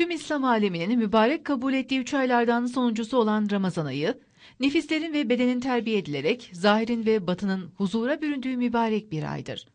Tüm İslam aleminin mübarek kabul ettiği üç aylardan sonuncusu olan Ramazan ayı, nefislerin ve bedenin terbiye edilerek zahirin ve batının huzura büründüğü mübarek bir aydır.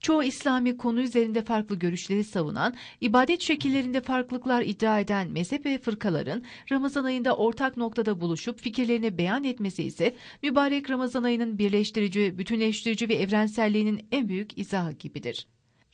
Çoğu İslami konu üzerinde farklı görüşleri savunan, ibadet şekillerinde farklılıklar iddia eden mezhep ve fırkaların Ramazan ayında ortak noktada buluşup fikirlerini beyan etmesi ise mübarek Ramazan ayının birleştirici, bütünleştirici ve evrenselliğinin en büyük izahı gibidir.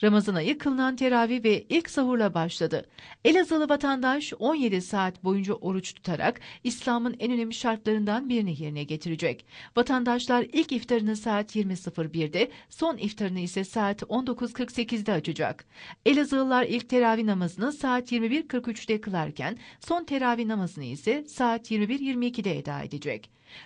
Ramazan ayı kılınan teravih ve ilk sahurla başladı. Elazığlı vatandaş 17 saat boyunca oruç tutarak İslam'ın en önemli şartlarından birini yerine getirecek. Vatandaşlar ilk iftarını saat 20.01'de, son iftarını ise saat 19.48'de açacak. Elazığlılar ilk teravih namazını saat 21.43'te kılarken son teravih namazını ise saat 21.22'de eda edecek.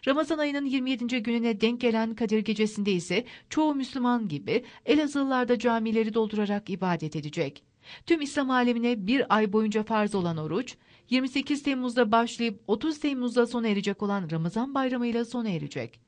Ramazan ayının 27. gününe denk gelen Kadir Gecesi'nde ise çoğu Müslüman gibi Elazığlılar da camileri doldurarak ibadet edecek. Tüm İslam alemine bir ay boyunca farz olan oruç, 28 Temmuz'da başlayıp 30 Temmuz'da sona erecek olan Ramazan bayramıyla sona erecek.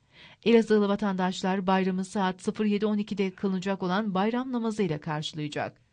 Elazığlı vatandaşlar bayramı saat 07.12'de kılınacak olan bayram namazıyla karşılayacak.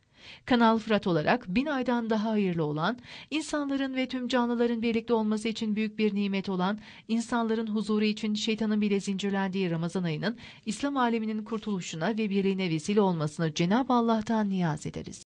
Kanal Fırat olarak bin aydan daha hayırlı olan, insanların ve tüm canlıların birlikte olması için büyük bir nimet olan, insanların huzuru için şeytanın bile zincirlendiği Ramazan ayının İslam aleminin kurtuluşuna ve birliğine vesile olmasını Cenab-ı Allah'tan niyaz ederiz.